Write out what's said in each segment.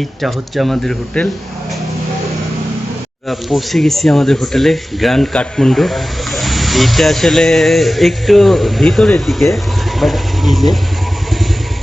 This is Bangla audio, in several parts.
এইটা হচ্ছে আমাদের হোটেল। পৌঁছে গেছি আমাদের হোটেলে, গ্র্যান্ড কাঠমান্ডু। এইটা আসলে একটু ভিতরের দিকে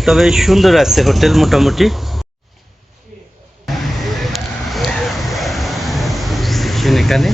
তবে সুন্দর আছে হোটেল মোটামুটি। এখানে।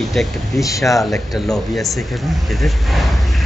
এইটা একটা বিশাল একটা লবি আছে এখানে। এদের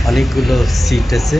অনেকগুলো সিট আছে।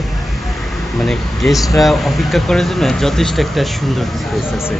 মানে গেস্টরা অপেক্ষা করার জন্য যথেষ্ট একটা সুন্দর স্পেস আছে।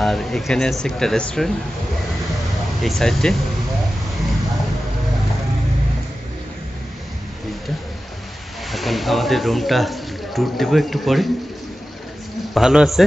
আর এখানে আছে একটা রেস্টুরেন্ট এই সাইডে এখন আমাদের রুমটা ট্যুর দেবো একটু পরে। ভালো আছে।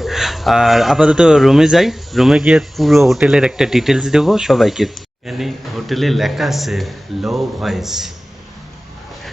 আর আপাতত রুমে যাই। রুমে গিয়ে পুরো হোটেলের একটা ডিটেলস দেবো সবাইকে। এখানে হোটেলে লেখা আছে লো ভয়েস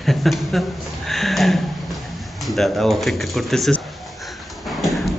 দাদা অপেক্ষা করতেছে।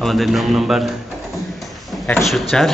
আমাদের রুম নাম্বার একশো চার।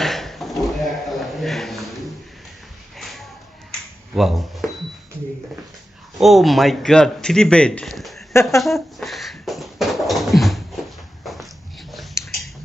Wow. Oh my god, three bed.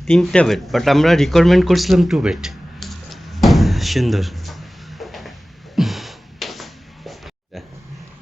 তিনটা বেড, বাট আমরা রিকোয়ারমেন্ট করছিলাম টু বেড সুন্দর।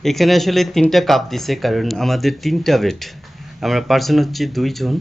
এখানে আসলে তিনটা কাপ দিছে, কারণ আমাদের তিনটা বেড আমরা পার্সন হচ্ছি দুইজন।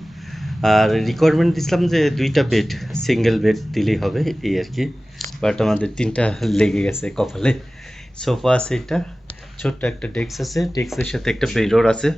আর রিকোয়ারমেন্ট দিছিলাম যে দুইটা বেড সিঙ্গেল বেড দিলেই হবে, এই আর কি। বাট আমাদের তিনটা লেগে গেছে কপালে। সোফা আছে এটা, ছোট্ট একটা ডেস্ক আছে। ডেস্কের সাথে একটা বেডর আছে।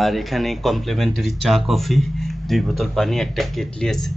আর এখানে কমপ্লিমেন্টারি চা কফি দুই বোতল পানি, একটা কেটলি আছে।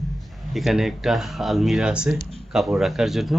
এখানে একটা আলমিরা আছে, কাপড় রাখার জন্য।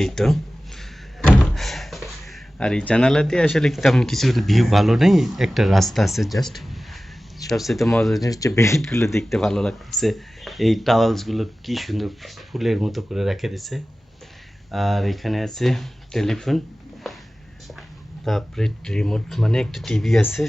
এই তো। আর এই জানালাতে আসলে তেমন কিছু ভিউ ভালো নেই, একটা রাস্তা আছে জাস্ট সবচেয়ে তো মজা জিনিস হচ্ছে বেডগুলো দেখতে ভালো লাগতেছে। এই টাওয়ালসগুলো কি সুন্দর ফুলের মতো করে রেখে দিছে। আর এখানে আছে টেলিফোন, তারপরে রিমোট মানে একটা টিভি আছে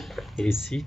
এসি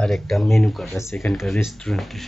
আর একটা মেনু কার্ড আছে এখানকার রেস্টুরেন্টের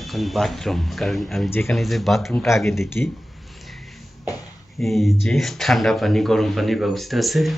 এখন বাথরুম কারণ আমি যেখানে যে বাথরুমটা আগে দেখি এই যে ঠান্ডা পানি, গরম পানির ব্যবস্থা আছে।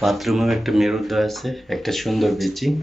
বাথরুমেও একটা মেরুর দেওয়া আছে, একটা সুন্দর বেচিং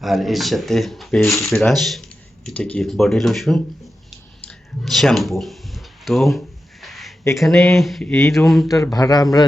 আর এর সাথে পেস্ট ব্রাশ, এটা কি বডি লোশন? শ্যাম্পু। তো এখানে এই রুমটার ভাড়া আমরা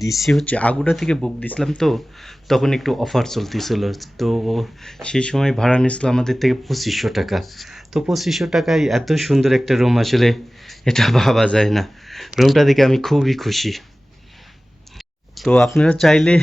দিছি হচ্ছে, আগুড়া থেকে বুক দিছিলাম তো, তখন একটু অফার চলতেছিল। তো সেই সময় ভাড়া নিয়েছিল আমাদের থেকে পঁচিশশো টাকা। তো পঁচিশশো টাকায় এত সুন্দর একটা রুম আসলে এটা ভাবা যায় না। রুমটা দেখে আমি খুবই খুশি। তো আপনারা চাইলে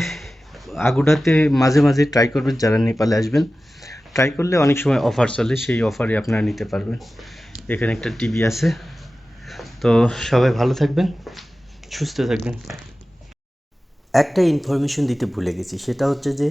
আগুডাতে মাঝে মাঝে ট্রাই করবেন, যারা নেপালে আসবেন। ট্রাই করলে অনেক সময় অফার চলে, সেই অফারে আপনারা নিতে পারবেন। এখানে একটা টিভি আছে। তো সবাই ভালো থাকবেন, সুস্থ থাকবেন। একটা ইনফরমেশন দিতে ভুলে গেছি, সেটা হচ্ছে যে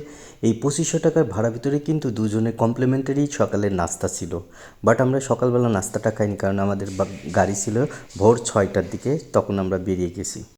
এই পঁচিশশো টাকার ভাড়া ভিতরে কিন্তু দুজনে কমপ্লিমেন্টারি সকালের নাস্তা ছিল। বাট আমরা সকালবেলা নাস্তাটা খাইনি, কারণ আমাদের গাড়ি ছিল ভোর ছয়টার দিকে, তখন আমরা বেরিয়ে গেছি।